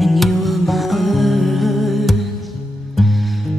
and you were my earth.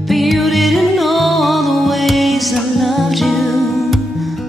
But you didn't know all the ways I loved you.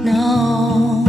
No,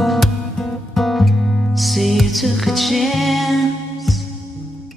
so you took a chance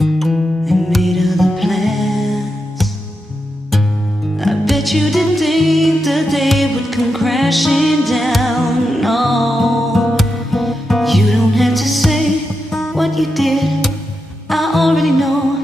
and made other plans. I bet you didn't think that they would come crashing down. You did. I already know.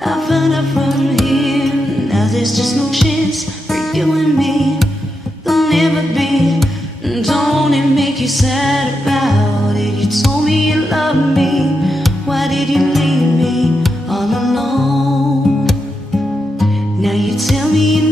I found out from here. Now there's just no chance for you and me. There'll never be. Don't it make you sad about it? You told me you loved me. Why did you leave me all alone? Now you tell me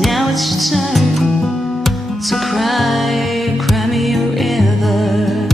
now it's your turn to cry. Cry me a river.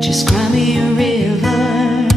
Just cry me a river.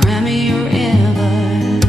Cry me a river.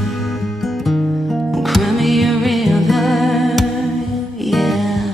Cry me a river, yeah.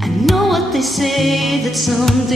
I know what they say that some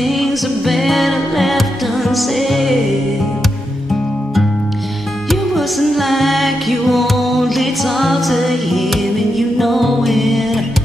like you only talk to him and you know it.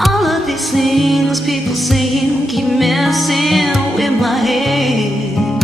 All of these things people saying keep messing with my head.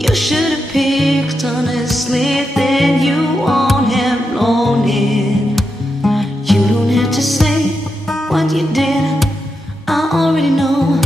You should have picked honestly, then you won't have known it. You don't have to say what you did. I already know.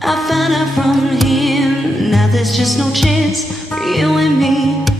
I found out from him. Now there's just no chance for you and me.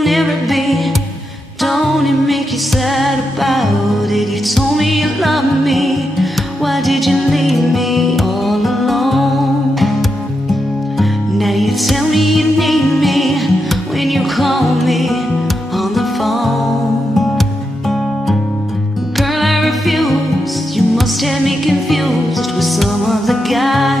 Confused with some other guy.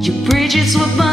Your bridges were burned,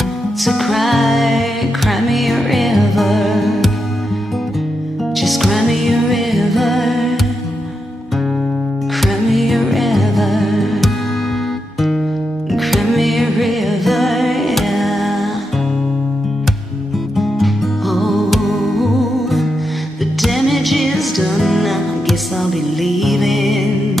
Guess I'll be leaving.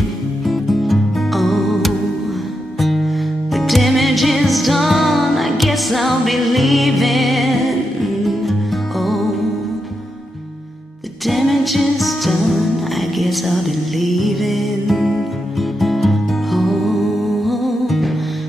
Oh, the damage is done. I guess I'll be leaving. Oh, the damage is done. I guess I'll be leaving. Oh,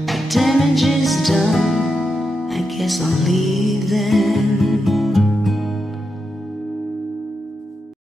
the damage is done. I guess I'll leave.